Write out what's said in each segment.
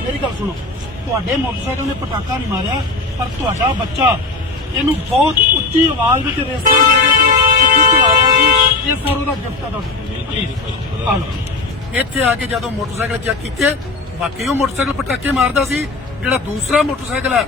ਤੁਹਾਡੇ ਮੋਟਰਸਾਈਕਲ ਨੇ ਪਟਾਕਾ ਨਹੀਂ ਮਾਰਿਆ ਪਰ ਤੁਹਾਡਾ ਬੱਚਾ ਇਹਨੂੰ ਬਹੁਤ ਉੱਚੀ ਆਵਾਜ਼ ਵਿੱਚ ਰੇਸਾਂ ਦੇ ਰਿਹਾ ਸੀ। ਇਹ ਸਰ ਉਹਦਾ ਗਿਫਟ ਆ ਤੁਹਾਡਾ ਇੱਥੇ ਆ ਕੇ ਜਦੋਂ ਮੋਟਰਸਾਈਕਲ ਚੈੱਕ ਕੀਤੇ ਬਾਕੀ ਉਹ ਮੋਟਰਸਾਈਕਲ ਪਟਾਕੇ ਮਾਰਦਾ ਸੀ ਜਿਹੜਾ ਦੂਸਰਾ ਮੋਟਰਸਾਈਕਲ ਹੈ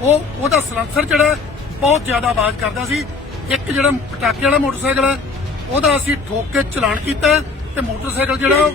ਉਹ ਉਹਦਾ ਸਲੈਂਸਰ ਜਿਹੜਾ ਬਹੁਤ ਜ਼ਿਆਦਾ ਆਵਾਜ਼ ਕਰਦਾ ਸੀ। ਇੱਕ ਜਿਹੜਾ ਪਟਾਕੇ ਵਾਲਾ ਮੋਟਰਸਾਈਕਲ ਹੈ ਉਹਦਾ ਅਸੀਂ ਠੋਕ ਕੇ ਚਲਾਨ ਕੀਤਾ ਤੇ ਮੋਟਰਸਾਈਕਲ ਜਿਹੜਾ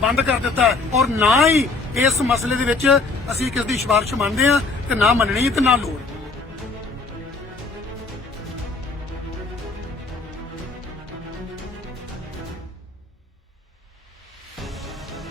ਬੰਦ ਕਰ ਦਿੱਤਾ। ਔਰ ਨਾ ਹੀ ਇਸ ਮਸਲੇ ਦੇ ਵਿੱਚ ਅਸੀਂ ਕਿਸ ਦੀ ਸਿਫਾਰਿਸ਼ ਮੰਨਦੇ ਆ ਤੇ ਨਾ ਮੰਨਣੀ ਤੇ ਨਾ ਲੋੜ।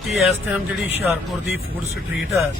ਕਿ ਇਸ ਟਾਈਮ ਜਿਹੜੀ ਹੁਸ਼ਿਆਰਪੁਰ ਦੀ ਫੂਡ ਸਟਰੀਟ ਹੈ,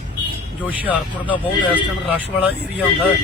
ਜੋ ਹੁਸ਼ਿਆਰਪੁਰ ਦਾ ਬਹੁਤ ਇਸ ਟਾਈਮ ਰਸ਼ ਵਾਲਾ ਏਰੀਆ ਹੁੰਦਾ ਹੈ,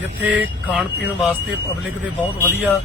ਜਿੱਥੇ ਖਾਣ ਪੀਣ ਵਾਸਤੇ ਪਬਲਿਕ ਦੇ ਬਹੁਤ ਵਧੀਆ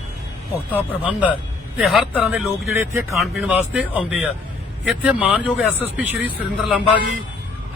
ਪੁਖਤਾ ਪ੍ਰਬੰਧ ਹੈ ਤੇ ਹਰ ਤਰ੍ਹਾਂ ਦੇ ਲੋਕ ਜਿਹੜੇ ਇੱਥੇ ਖਾਣ ਪੀਣ ਵਾਸਤੇ ਆਉਂਦੇ ਆ। ਇੱਥੇ ਮਾਨਯੋਗ ਐਸਐਸਪੀ ਸ਼੍ਰੀ ਸੁਰਿੰਦਰ ਲਾਂਬਾ ਜੀ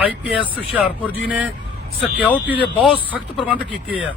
ਆਈਪੀਐਸ ਹੁਸ਼ਿਆਰਪੁਰ ਜੀ ਨੇ ਸਿਕਿਉਰਿਟੀ ਦੇ ਬਹੁਤ ਸਖਤ ਪ੍ਰਬੰਧ ਕੀਤੇ ਆ,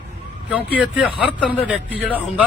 ਕਿਉਂਕਿ ਇੱਥੇ ਹਰ ਤਰ੍ਹਾਂ ਦਾ ਵਿਅਕਤੀ ਜਿਹੜਾ ਆਉਂਦਾ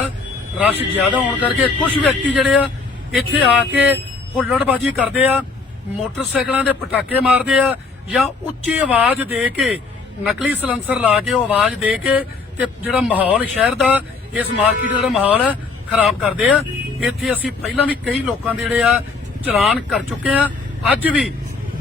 ਰਸ਼ ਜ਼ਿਆਦਾ ਹੋਣ ਕਰਕੇ ਕੁਝ ਵਿਅਕਤੀ ਜਿਹੜੇ ਆ, ਇੱਥੇ ਆ ਕੇ ਹੁੱਲੜਬਾਜੀ ਕਰਦੇ ਆ, ਮੋਟਰਸਾਈਕਲਾਂ ਦੇ ਪਟਾਕੇ ਮਾਰਦੇ ਆ, ਜਾਂ ਉੱਚੀ ਆਵਾਜ਼ ਦੇ ਕੇ, ਨਕਲੀ ਸਲੈਂਸਰ ਲਾ ਕੇ ਉਹ ਆਵਾਜ਼ ਦੇ ਕੇ ਤੇ ਜਿਹੜਾ ਮਾਹੌਲ ਸ਼ਹਿਰ ਦਾ, ਇਸ ਮਾਰਕੀਟ ਦਾ ਜਿਹੜਾ ਮਾਹੌਲ ਹੈ ਖਰਾਬ ਕਰਦੇ ਆ। ਇੱਥੇ ਅਸੀਂ ਪਹਿਲਾਂ ਵੀ ਕਈ ਲੋਕਾਂ ਦੇ ਜਿਹੜੇ ਆ, ਚਲਾਨ ਕਰ ਚੁੱਕੇ ਆ। ਅੱਜ ਵੀ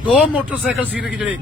ਦੋ ਮੋਟਰਸਾਈਕਲ ਸੀ ਜਿਹੜੇ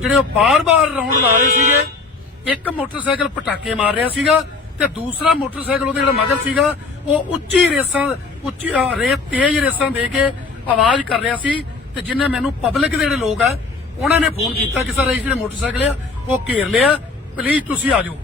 ਜਿਹੜੇ ਉਹ ਬਾਰ-ਬਾਰ ਰਾਉਂਡ ਲਾ ਰਹੇ ਸੀਗੇ। ਇੱਕ ਮੋਟਰਸਾਈਕਲ ਪਟਾਕੇ ਮਾਰ ਰਿਹਾ ਸੀਗਾ ਤੇ ਦੂਸਰਾ ਮੋਟਰਸਾਈਕਲ ਉਹਦੇ ਜਿਹੜਾ ਮਗਰ ਸੀਗਾ, ਉਹ ਉੱਚੀ ਰੇਸਾਂ, ਉੱਚੀ ਰੇਤ, ਤੇਜ਼ ਰੇਸਾਂ ਦੇ ਕੇ ਆਵਾਜ਼ ਕਰ ਰਿਹਾ ਸੀ ਤੇ ਜਿੰਨੇ ਮੈਨੂੰ ਪਬਲਿਕ ਦੇ ਜਿਹੜੇ ਲੋਕ ਆ, ਉਹਨਾਂ ਨੇ ਫੋਨ ਕੀਤਾ ਕਿ ਸਰ, ਇਹ ਜਿਹੜੇ ਮੋਟਰਸਾਈਕਲ ਆ, ਉਹ ਘੇਰ ਲਿਆ। ਪਲੀਜ਼ ਤੁਸੀਂ ਆ ਜਾਓ।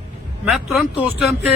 ਮੈਂ ਤੁਰੰਤ ਉਸ ਟਾਈਮ ਤੇ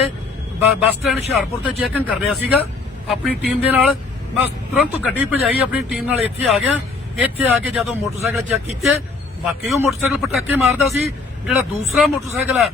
ਬੱਸ ਸਟੈਂਡ ਹੁਸ਼ਿਆਰਪੁਰ ਤੇ ਚੈਕਿੰਗ ਕਰ ਰਿਹਾ ਸੀਗਾ ਆਪਣੀ ਟੀਮ ਦੇ ਨਾਲ। ਮੈਂ ਤੁਰੰਤ ਗੱਡੀ ਭਜਾਈ, ਆਪਣੀ ਟੀਮ ਨਾਲ ਇੱਥੇ ਆ ਗਿਆ। ਇੱਥੇ ਆ ਕੇ ਜਦੋਂ ਮੋਟਰਸਾਈਕਲ ਚੈੱਕ ਕੀਤੇ, ਵਾਕਈ ਉਹ ਮੋਟਰਸਾਈਕਲ ਪਟਾਕੇ ਮਾਰਦਾ ਸੀ, ਜਿਹੜਾ ਦੂਸਰਾ ਮੋਟਰਸਾਈਕਲ ਹੈ,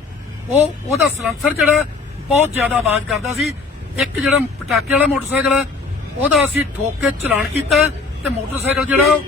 ਉਹ, ਉਹਦਾ ਸਲੈਂਸਰ ਜਿਹੜਾ ਬਹੁਤ ਜ਼ਿਆਦਾ ਆਵਾਜ਼ ਕਰਦਾ ਸੀ ਇੱਕ ਜਿਹੜਾ ਪਟਾਕੇ ਵਾਲਾ ਮੋਟਰਸਾਈਕਲ ਹੈ, ਉਹਦਾ ਅਸੀਂ ਠੋਕ ਕੇ ਚਲਾਨ ਕੀਤਾ ਤੇ ਮੋਟਰਸਾਈਕਲ ਜਿਹੜਾ ਉਹ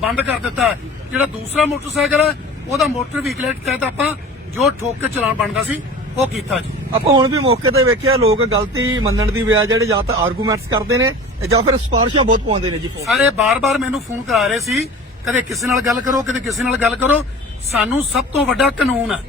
ਬੰਦ ਕਰ ਦਿੱਤਾ ਹੈ। ਜਿਹੜਾ ਦੂਸਰਾ ਮੋਟਰਸਾਈਕਲ ਹੈ, ਉਹਦਾ ਮੋਟਰ ਵਹੀਕਲ ਐਕਟ ਤਹਿਤ ਆਪਾਂ ਜੋ ਠੋਕ ਕੇ ਚਲਾਨ ਬਣਦਾ ਸੀ, ਉਹ ਕੀਤਾ ਜੀ ਆਪਾਂ ਹੁਣ ਵੀ ਮੌਕੇ ਤੇ ਵੇਖਿਆ ਲੋਕ ਗਲਤੀ ਮੰਨਣ ਦੀ ਬਜਾਏ ਜਿਹੜੇ ਜਾਂ ਤਾਂ ਆਰਗੂਮੈਂਟਸ ਕਰਦੇ ਨੇ ਜਾਂ ਫਿਰ ਸਿਫਾਰਿਸ਼ਾਂ ਬਹੁਤ ਪਾਉਂਦੇ ਨੇ ਜੀ ਫੋਨ ਸਾਰੇ ਬਾਰ-ਬਾਰ ਮੈਨੂੰ ਫੋਨ ਕਰਾ ਰਹੇ ਸੀ ਕਦੇ ਕਿਸੇ ਨਾਲ ਗੱਲ ਕਰੋ ਕਦੇ ਕਿਸੇ ਨਾਲ ਗੱਲ ਕਰੋ। ਸਾਨੂੰ ਸਭ ਤੋਂ ਵੱਡਾ ਕਾਨੂੰਨ ਹੈ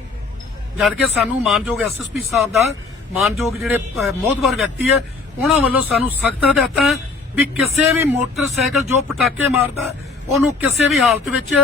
ਜਦ ਕਿ ਸਾਨੂੰ ਮਾਨਯੋਗ ਐਸਐਸਪੀ ਸਾਹਿਬ ਦਾ ਮਾਨਯੋਗ ਜਿਹੜੇ ਅਹ, ਮੋਹਤਬਰ ਵਿਅਕਤੀ ਹੈ ਉਹਨਾਂ ਵੱਲੋਂ ਸਾਨੂੰ ਸਖਤ ਹਦਾਇਤਾਂ ਵੀ ਕਿਸੇ ਵੀ ਮੋਟਰਸਾਈਕਲ ਜੋ ਪਟਾਕੇ ਮਾਰਦਾ ਉਹਨੂੰ ਕਿਸੇ ਵੀ ਹਾਲਤ ਵਿੱਚ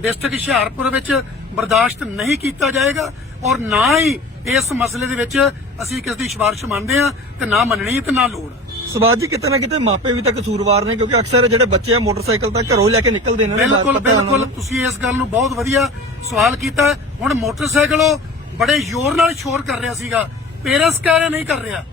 ਡਿਸਟ੍ਰਿਕਟ ਹੁਸ਼ਿਆਰਪੁਰ ਵਿੱਚ ਬਰਦਾਸ਼ਤ ਨਹੀਂ ਕੀਤਾ ਜਾਏਗਾ ਔਰ ਨਾ ਹੀ ਇਸ ਮਸਲੇ ਦੇ ਵਿੱਚ ਅਸੀਂ ਕਿਸ ਦੀ ਸਿਫਾਰਿਸ਼ ਮੰਨਦੇ ਆ ਤੇ ਨਾ ਮੰਨਣੀ ਤੇ ਨਾ ਲੋੜ। ਸਵਾਜ ਜੀ ਕਿਤੇ ਨਾ ਕਿਤੇ ਮਾਪੇ ਵੀ ਤਾਂ ਕਸੂਰਵਾਰ ਨੇ ਕਿਉਂਕਿ ਅਕਸਰ ਜਿਹੜੇ ਬੱਚੇ ਆ ਮੋਟਰਸਾਈਕਲ ਤਾਂ ਘਰੋਂ ਲੈ ਕੇ ਨਿਕਲਦੇ ਨੇ ਬਿਲਕੁਲ ਬਿਲਕੁਲ। ਤੁਸੀਂ ਇਸ ਗੱਲ ਨੂੰ ਬਹੁਤ ਵਧੀਆ ਸਵਾਲ ਕੀਤਾ। ਹੁਣ ਮੋਟਰਸਾਈਕਲ ਉਹ ਬੜੇ ਜ਼ੋਰ ਨਾਲ ਸ਼ੋਰ ਕਰ ਰਿਹਾ ਸੀਗਾ। ਪੇਰੈਂਟਸ ਕਹਿ ਰਹੇ ਨਹੀਂ ਕਰ ਰਿਹਾ।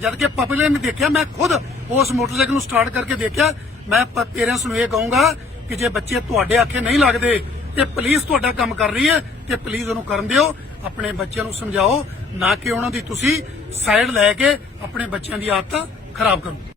ਜਦ ਕਿ ਪਬਲਿਕ ਨੇ ਦੇਖਿਆ ਮੈਂ ਖੁਦ ਉਸ ਮੋਟਰਸਾਈਕਲ ਨੂੰ ਸਟਾਰਟ ਕਰਕੇ ਦੇਖਿਆ। ਮੈਂ ਪੇਰੈਂਟਸ ਨੂੰ ਇਹ ਕਹੂੰਗਾ ਕਿ ਜੇ ਬੱਚੇ ਤੁਹਾਡੇ ਆਖੇ ਨਹੀਂ ਲੱਗਦੇ ਤੇ ਪੁਲਿਸ ਤੁਹਾਡਾ ਕੰਮ ਕਰ ਰਹੀ ਹੈ ਤੇ ਪਲੀਜ਼ ਉਹਨੂੰ ਕਰਨ ਦਿਓ। ਆਪਣੇ ਬੱਚਿਆਂ ਨੂੰ ਸਮਝਾਓ, ਨਾ ਕਿ ਉਹਨਾਂ ਦੀ ਤੁਸੀਂ ਸਾਈਡ ਲੈ ਕੇ ਆਪਣੇ ਬੱਚਿਆਂ ਦੀ ਆਦਤ ਖਰਾਬ ਕਰੋ।